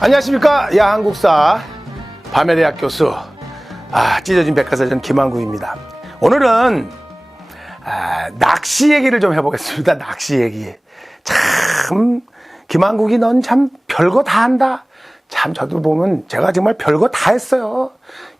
안녕하십니까? 야 한국사 밤의 대학 교수 아 찢어진 백과사전 김한국입니다. 오늘은 아, 낚시 얘기를 좀 해보겠습니다. 낚시 얘기. 참 김한국이 넌 참 별거 다 한다. 참 저도 보면 제가 정말 별거 다 했어요.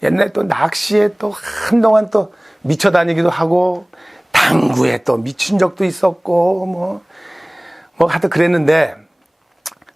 옛날에 또 낚시에 또 한동안 또 미쳐 다니기도 하고 당구에 또 미친 적도 있었고 뭐뭐 하여튼 그랬는데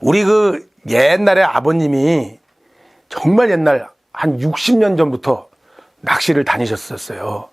우리 그 옛날에 아버님이 정말 옛날 한 60년 전부터 낚시를 다니셨었어요.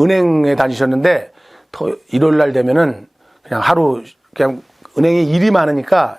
은행에 다니셨는데 더 일요일 날 되면은 그냥 하루 그냥 은행에 일이 많으니까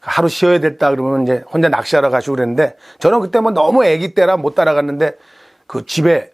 하루 쉬어야 됐다 그러면 이제 혼자 낚시하러 가시고 그랬는데 저는 그때 뭐 너무 아기 때라 못 따라갔는데 그 집에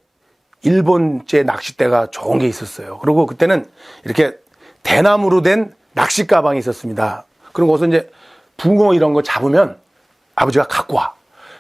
일본제 낚싯대가 좋은 게 있었어요. 그리고 그때는 이렇게 대나무로 된 낚시 가방이 있었습니다. 그럼 거기서 이제 붕어 이런 거 잡으면 아버지가 갖고 와.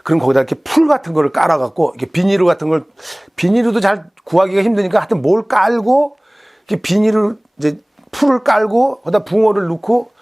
그럼 거기다 이렇게 풀 같은 거를 깔아갖고 이렇게 비닐로 같은 걸 비닐로도 잘 구하기가 힘드니까 하여튼 뭘 깔고 이렇게 비닐을 이제 풀을 깔고 거기다 붕어를 넣고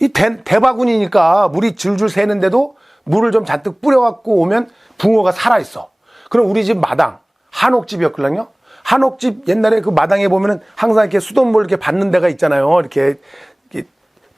이 대, 대바구니니까 물이 줄줄 새는데도 물을 좀 잔뜩 뿌려갖고 오면 붕어가 살아있어. 그럼 우리 집 마당, 한옥집이었거든요. 한옥집 옛날에 그 마당에 보면은 항상 이렇게 수돗물 이렇게 받는 데가 있잖아요. 이렇게, 이렇게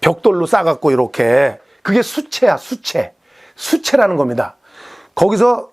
벽돌로 싸갖고 이렇게. 그게 수채야, 수채. 수채라는 겁니다. 거기서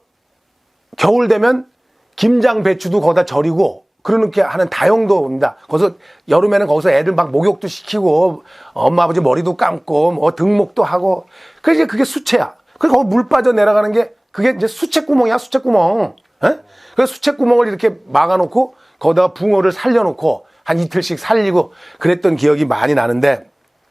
겨울 되면 김장 배추도 거기다 절이고 그렇게 하는 다용도입니다. 거기서 여름에는 거기서 애들 막 목욕도 시키고 엄마 아버지 머리도 감고 뭐 등목도 하고 그래 이제 그게 수채야. 그래서 거기 물 빠져 내려가는 게 그게 이제 수채 구멍이야 수채 구멍. 에? 그래서 수채 구멍을 이렇게 막아놓고 거기다가 붕어를 살려놓고 한 이틀씩 살리고 그랬던 기억이 많이 나는데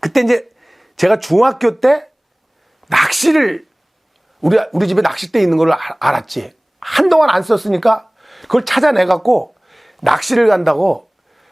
그때 이제 제가 중학교 때 낚시를 우리 우리 집에 낚싯대 있는 걸 알- 알았지. 한동안 안 썼으니까 그걸 찾아내 갖고 낚시를 간다고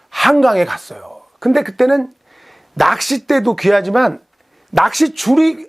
한강에 갔어요. 근데 그때는 낚싯대도 귀하지만 낚시 줄이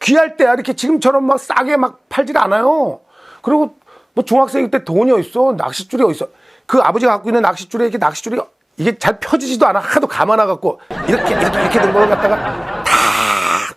귀할 때야 이렇게 지금처럼 막 싸게 막 팔질 않아요. 그리고 뭐 중학생 때 돈이 어딨어 낚싯줄이 어딨어 그 아버지가 갖고 있는 낚싯줄에 이렇게 낚싯줄이 이게 잘 펴지지도 않아 하도 감아놔 갖고 이렇게 이렇게 이렇게 된 걸 갖다가 다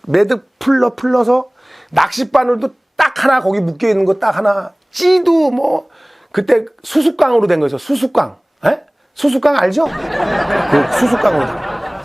매듭 풀러 풀러서 낚싯바늘도 딱 하나 거기 묶여 있는 거 딱 하나 찌도 뭐 그때 수수깡으로 된 거죠 수수깡 에? 수수깡 알죠? 그 수수깡으로.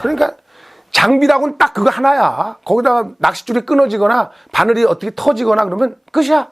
그러니까 장비라고는 딱 그거 하나야 거기다가 낚싯줄이 끊어지거나 바늘이 어떻게 터지거나 그러면 끝이야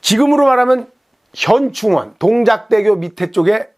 지금으로 말하면 현충원 동작대교 밑에 쪽에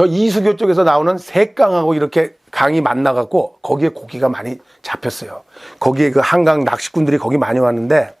저 이수교 쪽에서 나오는 색강하고 이렇게 강이 만나갖고 거기에 고기가 많이 잡혔어요. 거기에 그 한강 낚시꾼들이 거기 많이 왔는데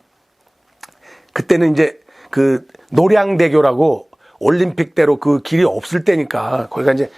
그때는 이제 그 노량대교라고 올림픽대로 그 길이 없을 때니까 거기가 이제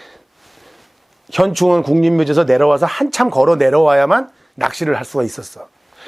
현충원 국립묘지에서 내려와서 한참 걸어 내려와야만 낚시를 할 수가 있었어.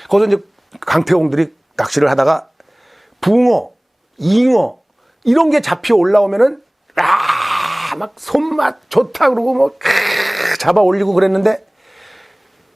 거기서 이제 강태공들이 낚시를 하다가 붕어, 잉어 이런 게 잡혀 올라오면은 아 막 손맛 좋다 그러고 뭐 크, 잡아 올리고 그랬는데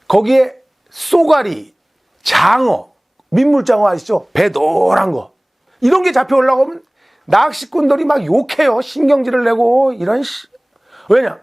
거기에 쏘가리, 장어, 민물장어 아시죠? 배 노란 거 이런 게 잡혀 올라오면 낚시꾼들이 막 욕해요. 신경질을 내고 이런 씨. 왜냐?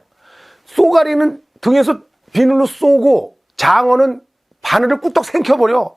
쏘가리는 등에서 비늘로 쏘고 장어는 바늘을 꿀떡 생켜버려.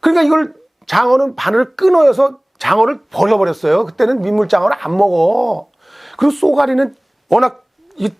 그러니까 이걸 장어는 바늘을 끊어서 장어를 버려버렸어요. 그때는 민물장어를 안 먹어. 그리고 쏘가리는 워낙 이,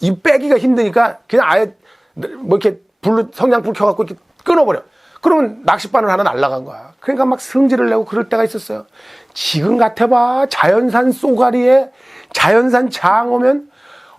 이 빼기가 힘드니까 그냥 아예 뭐 이렇게 불 성냥불 켜갖고 이렇게 끊어버려. 그러면 낚싯바늘 하나 날라간 거야. 그러니까 막 승질을 내고 그럴 때가 있었어요. 지금 같아봐. 자연산 쏘가리에 자연산 장어면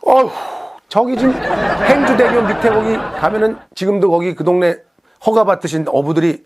어휴 저기 지금 행주대교 밑에 거기 가면은 지금도 거기 그 동네 허가밭 드신 어부들이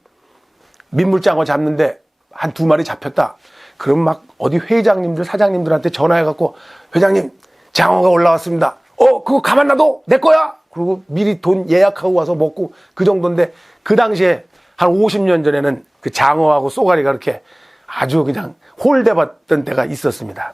민물장어 잡는데 한 두 마리 잡혔다. 그럼 막 어디 회장님들 사장님들한테 전화해갖고 회장님 장어가 올라왔습니다. 어 그거 가만 놔둬 내 거야. 그리고 미리 돈 예약하고 와서 먹고 그 정도인데 그 당시에 한 50년 전에는 그 장어하고 쏘가리가 이렇게 아주 그냥 홀대받던 때가 있었습니다.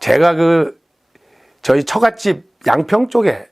제가 그 저희 처갓집 양평 쪽에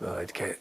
어, 이렇게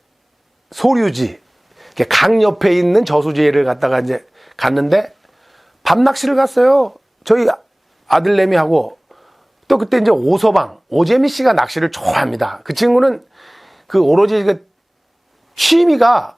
소류지 이렇게 강 옆에 있는 저수지를 갔다가 이제 갔는데 밤 낚시를 갔어요. 저희 아들내미하고 또 그때 이제 오서방 오재미 씨가 낚시를 좋아합니다. 그 친구는 그 오로지 그 취미가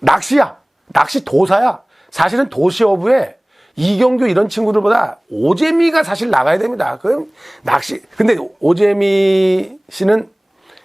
낚시야. 낚시 도사야. 사실은 도시어부에 이경규 이런 친구들보다 오재미가 사실 나가야 됩니다. 그럼 낚시. 근데 오재미 씨는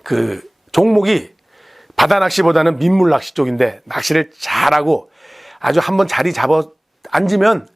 그 종목이 바다 낚시보다는 민물 낚시 쪽인데 낚시를 잘하고 아주 한번 자리 잡아 앉으면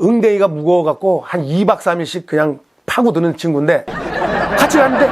응대기가 무거워갖고 한 2박 3일씩 그냥 파고드는 친구인데 같이 갔는데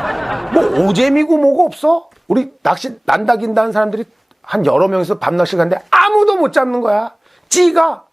뭐 오재미고 뭐고 없어? 우리 낚시 난다 긴다 하는 사람들이 한 여러 명이서 밤낚시 갔는데 아무도 못 잡는 거야. 찌가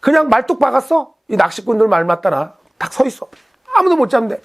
그냥 말뚝 박았어. 이 낚시꾼들 말 맞다나 딱 서 있어. 아무도 못 잡는데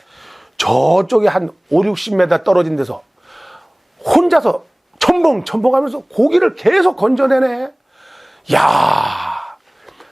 저쪽에 한 5, 60m 떨어진 데서 혼자서 첨벙 첨벙하면서 고기를 계속 건져내네. 야,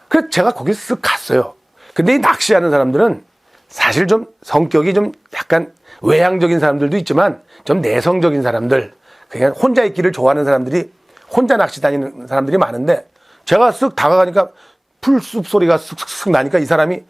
그래서 제가 거기 쓱 갔어요. 근데 이 낚시하는 사람들은 사실 좀 성격이 좀 약간 외향적인 사람들도 있지만 좀 내성적인 사람들, 그냥 혼자 있기를 좋아하는 사람들이 혼자 낚시 다니는 사람들이 많은데 제가 쓱 다가가니까 풀숲 소리가 쓱쓱쓱 나니까 이 사람이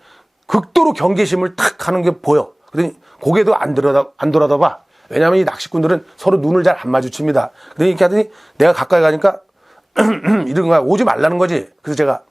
극도로 경계심을 탁 하는 게 보여. 그러더니 고개도 안 들어다 안 돌아다 봐. 왜냐하면 이 낚시꾼들은 서로 눈을 잘 안 마주칩니다. 그러니 이렇게 하더니 내가 가까이 가니까 이런 거야 오지 말라는 거지. 그래서 제가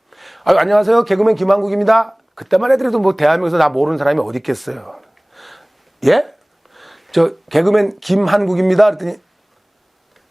아 안녕하세요 개그맨 김한국입니다. 그때만 해도 뭐 대한민국에서 나 모르는 사람이 어디 있겠어요. 예? 저 개그맨 김한국입니다. 그랬더니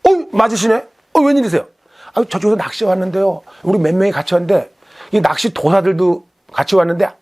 어 맞으시네. 어 웬일이세요? 아 저쪽에서 낚시 왔는데요. 우리 몇 명이 같이 왔는데 이 낚시 도사들도 같이 왔는데 아,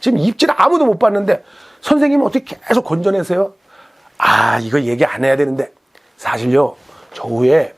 지금 입질 아무도 못 봤는데 선생님 어떻게 계속 건져내세요? 아 이거 얘기 안 해야 되는데 사실요 저 후에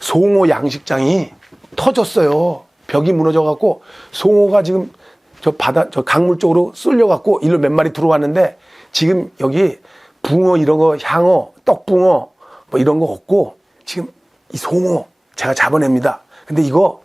송호 양식장이 터졌어요. 벽이 무너져 갖고 송호가 지금 저 바다 저 강물 쪽으로 쏠려 갖고 일로 몇 마리 들어왔는데 지금 여기 붕어 이런 거 향어 떡붕어 뭐 이런 거 없고 지금 이 송호 제가 잡아냅니다. 근데 이거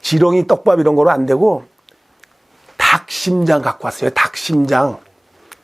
지렁이 떡밥 이런 거로 안 되고 닭 심장 갖고 왔어요. 닭 심장.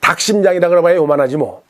닭 심장이라 그러봐야 요만하지 뭐.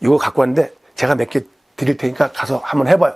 이거 갖고 왔는데 제가 몇 개 드릴 테니까 가서 한번 해봐요.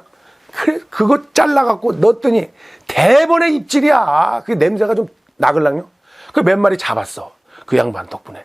그래, 그거 잘라갖고 넣었더니 대번의 입질이야. 그 냄새가 좀 나글랑요. 그 몇 마리 잡았어. 그 양반 덕분에.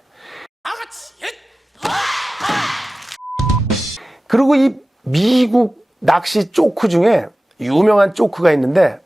그리고 이 미국 낚시 쪼크 중에 유명한 쪼크가 있는데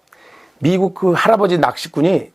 미국 그 할아버지 낚시꾼이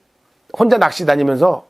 혼자 낚시 다니면서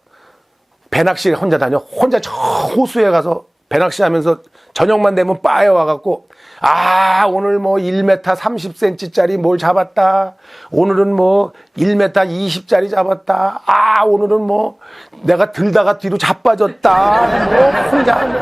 배낚시 혼자 다녀. 혼자 저 호수에 가서 배낚시 하면서 저녁만 되면 빠에 와갖고, 아, 오늘 뭐 1m 30cm짜리 뭘 잡았다. 오늘은 뭐 1m 20짜리 잡았다. 아, 오늘은 뭐 내가 들다가 뒤로 자빠졌다. 뭐 혼자. 뭐.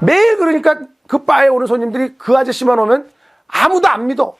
매일 그러니까 그 바에 오는 손님들이 그 아저씨만 오면 아무도 안 믿어.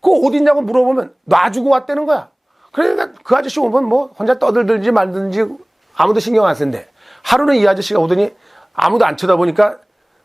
그거 어딨냐고 물어보면 놔주고 왔다는 거야. 그러니까 그 아저씨 오면 뭐 혼자 떠들든지 말든지 아무도 신경 안 쓴대. 하루는 이 아저씨가 오더니 아무도 안 쳐다보니까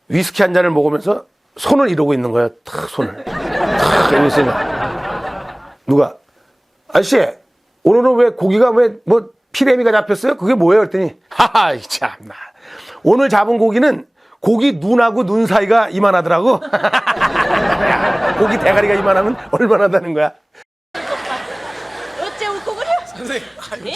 위스키 한 잔을 먹으면서 손을 이러고 있는 거야. 탁 손을. 탁 이러고 있으니까. 누가 아저씨 오늘은 왜 고기가 왜 뭐 피레미가 잡혔어요? 그게 뭐예요? 그랬더니 하하 이 참나 오늘 잡은 고기는 고기 눈하고 눈 사이가 이만하더라고. 고기 대가리가 이만하면 얼마나 다는 거야? 어째 웃고 그래? 선생님, 아유,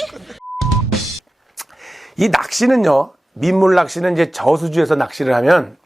이 낚시는요, 민물 낚시는 이제 저수지에서 낚시를 하면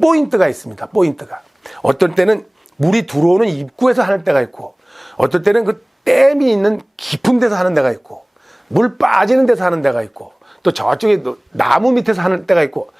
포인트가 있습니다. 포인트가. 어떤 때는 물이 들어오는 입구에서 하는 때가 있고, 어떤 때는 그 댐이 있는 깊은 데서 하는 데가 있고, 물 빠지는 데서 하는 데가 있고, 또 저쪽에 또 나무 밑에서 하는 때가 있고,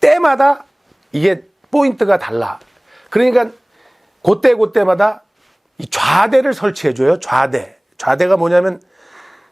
때마다 이게 포인트가 달라. 그러니까 그때 그때마다 이 좌대를 설치해줘요. 좌대. 좌대가 뭐냐면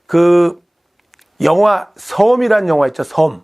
그 영화 섬이란 영화 있죠. 섬.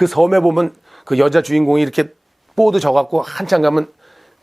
그 섬에 보면 그 여자 주인공이 이렇게 보드 져갖고 한참 가면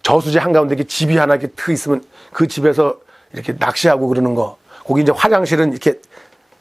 저수지 한가운데 이렇게 집이 하나 이렇게 트 있으면 그 집에서 이렇게 낚시하고 그러는 거. 거기 이제 화장실은 이렇게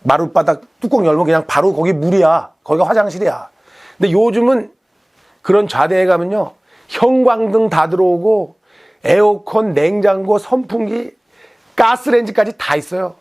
마룻바닥 뚜껑 열면 그냥 바로 거기 물이야. 거기가 화장실이야. 근데 요즘은 그런 좌대에 가면요. 형광등 다 들어오고 에어컨, 냉장고, 선풍기, 가스레인지까지 다 있어요.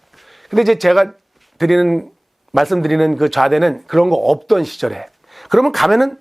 근데 이제 제가 드리는 말씀드리는 그 좌대는 그런 거 없던 시절에 그러면 가면은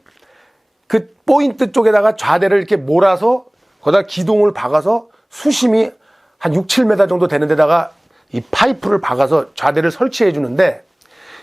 그 포인트 쪽에다가 좌대를 이렇게 몰아서 거기다 기둥을 박아서 수심이 한 6, 7m 정도 되는 데다가 이 파이프를 박아서 좌대를 설치해 주는데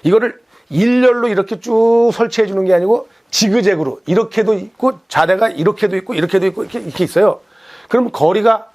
이거를 일렬로 이렇게 쭉 설치해 주는 게 아니고 지그재그로 이렇게도 있고 좌대가 이렇게도 있고 이렇게도 있고 이렇게, 이렇게 있어요. 그럼 거리가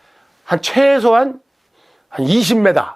한 최소한 한 20m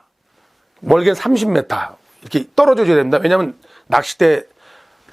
멀게 30m 이렇게 떨어져 줘야 됩니다. 왜냐면 낚싯대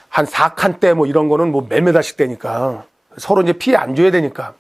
한 4칸대 뭐 이런 거는 뭐 몇 메다씩 되니까 서로 이제 피해 안 줘야 되니까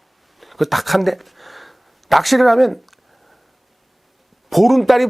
그딱 한데 낚시를 하면 보름달이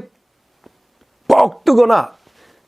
뻑 뜨거나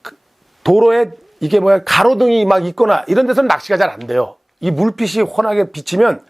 그 도로에 이게 뭐야 가로등이 막 있거나 이런 데서는 낚시가 잘 안 돼요. 이 물빛이 환하게 비치면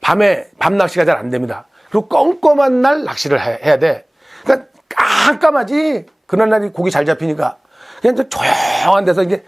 밤에 밤 낚시가 잘 안 됩니다. 그리고 껌껌한 날 낚시를 해- 해야 돼. 그러니까 깜깜하지. 그런 날이 고기 잘 잡히니까 그냥 좀 조용한 데서 이게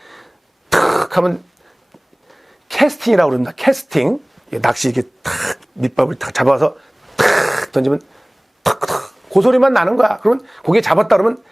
탁 하면 캐스팅이라고 그럽니다. 캐스팅. 이게 낚시 이렇게 탁 밑밥을 탁 잡아서 탁 던지면 탁탁 그 소리만 나는 거야. 그러면 고기 잡았다 그러면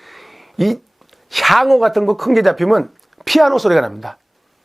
이 향어 같은 거 큰 게 잡히면 피아노 소리가 납니다.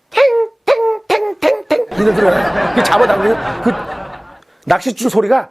탱탱탱탱탱 이런 소리가 나요. 그 잡아당기면 그 낚시줄 소리가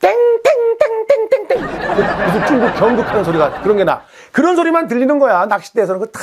땡땡땡땡땡땡 그 무슨 중국 경극하는 소리가 그런 게 나. 그런 소리만 들리는 거야. 낚싯대에서는 그탁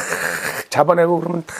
잡아내고 그러면 탁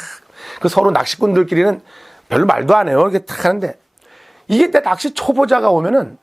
그 서로 낚시꾼들끼리는 별로 말도 안 해요. 이렇게 탁 하는데 이게 때 낚시 초보자가 오면은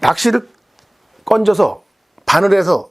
낚시를 건져서 바늘에서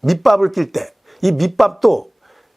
밑밥을 낄 때 이 밑밥도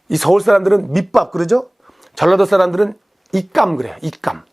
이 서울 사람들은 밑밥 그러죠? 전라도 사람들은 입감 그래요. 입감.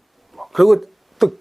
그리고 또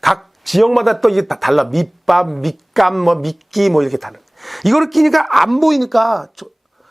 각 지역마다 또 이게 다 달라. 밑밥, 밑감, 뭐 미끼 뭐 이렇게 다른. 이거를 끼니까 안 보이니까 초,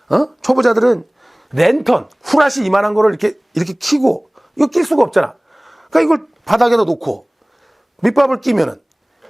어? 초보자들은 랜턴, 후라시 이만한 거를 이렇게 이렇게 키고 이거 낄 수가 없잖아. 그러니까 이걸 바닥에다 놓고 밑밥을 끼면은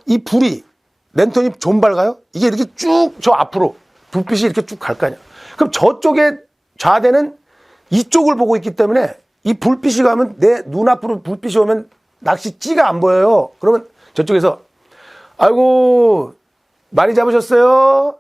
이 불이 랜턴이 좀 밝아요? 이게 이렇게 쭉 저 앞으로 불빛이 이렇게 쭉 갈 거 아니야. 그럼 저쪽에 좌대는 이쪽을 보고 있기 때문에 이 불빛이 가면 내 눈앞으로 불빛이 오면 낚시 찌가 안 보여요. 그러면 저쪽에서 아이고 많이 잡으셨어요?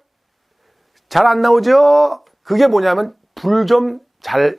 잘 안 나오죠? 그게 뭐냐면 불 좀 잘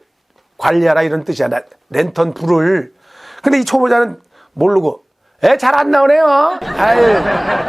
관리하라 이런 뜻이야. 나- 랜턴 불을. 근데 이 초보자는 모르고 에 잘 안 나오네요. 아유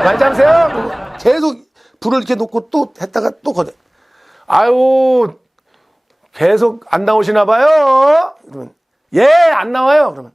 많이 잡으세요. 계속 불을 이렇게 놓고 또 했다가 또 거대. 아유 계속 안 나오시나 봐요. 그러면 예 안 나와요. 그러면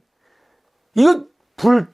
이거 불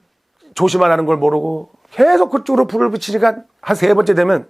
조심하라는 걸 모르고 계속 그쪽으로 불을 붙이니까 한 세 번째 되면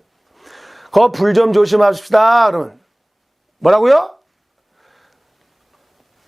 거 불 좀 조심합시다. 그러면 뭐라고요?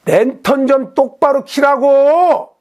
랜턴 좀 똑바로 키라고.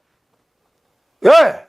예.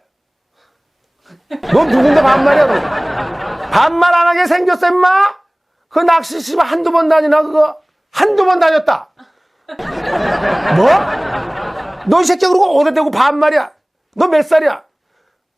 너 누군데 반말이야, 너. 반말 안 하게 생겼어, 임마? 그 낚시 씨발 한두 번 다니나, 그거? 한두 번 다녔다. 뭐? 너 이 새끼 그러고 어디 대고 반말이야? 너 몇 살이야?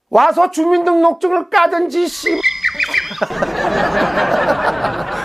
와서 주민등록증을 까든지, 씨.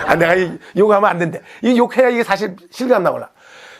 아, 내가 이 욕하면 안 된대. 이 욕해야 이게 사실 실감 나올라.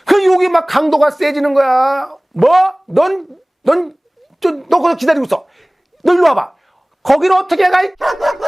그 욕이 막 강도가 세지는 거야. 뭐? 넌, 넌, 좀, 너 거기서 기다리고 있어. 너 일로 와봐. 거기를 어떻게 가, 이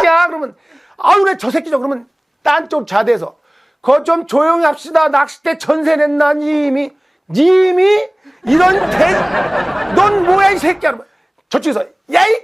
야 그러면, 아유, 왜저 새끼죠? 그러면, 딴 쪽 자대에서, 거 좀 조용히 합시다. 낚싯대 전세 냈나, 님이. 님이? 이런 개, 넌 뭐야, 이 새끼야. 그러면 저쪽에서, 야, 이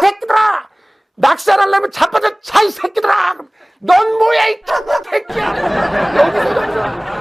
새끼들아! 낚시를 하려면 자빠져 차, 이 새끼들아! 그럼 넌 뭐야, 이 새끼야! 여기서, 저기서.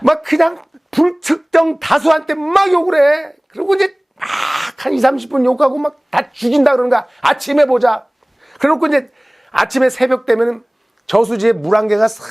막 그냥 불특정 다수한테 막 욕을 해. 그리고 이제 막 한 2, 30분 욕하고 막 다 죽인다 거야. 아침에 보자. 그래놓고 이제 아침에 새벽 되면은 저수지에 물안개가 싹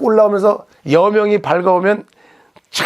올라오면서 여명이 밝아오면 쫙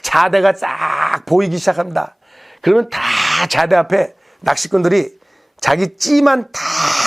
자대가 싹 보이기 시작합니다. 그러면 다 자대 앞에 낚시꾼들이 자기 찌만 딱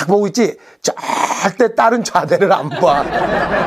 보고 있지 절대 다른 자대를 안 봐.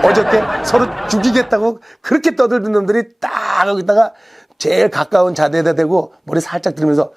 어저께 서로 죽이겠다고 그렇게 떠들던 놈들이 딱 여기다가 제일 가까운 자대에다 대고 머리 살짝 들으면서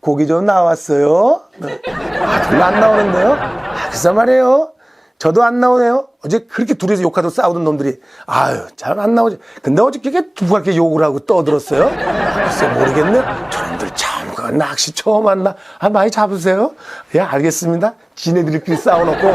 고기 좀 나왔어요. 아, 별로 안 나오는데요? 아, 글쎄 말이에요. 저도 안 나오네요. 어제 그렇게 둘이서 욕하고 싸우던 놈들이 아유 잘 안 나오지. 근데 어저께 누가 이렇게 욕을 하고 떠들었어요? 아, 글쎄 모르겠네. 저놈들 참 그 낚시 처음 왔나? 아 많이 잡으세요. 예 알겠습니다. 지네들끼리 싸워놓고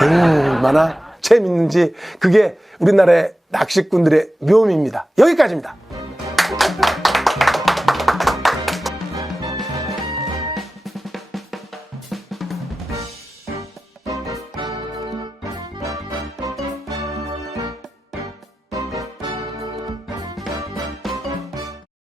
얼마나 재밌는지 그게 우리나라의 낚시꾼들의 묘미입니다. 여기까지입니다.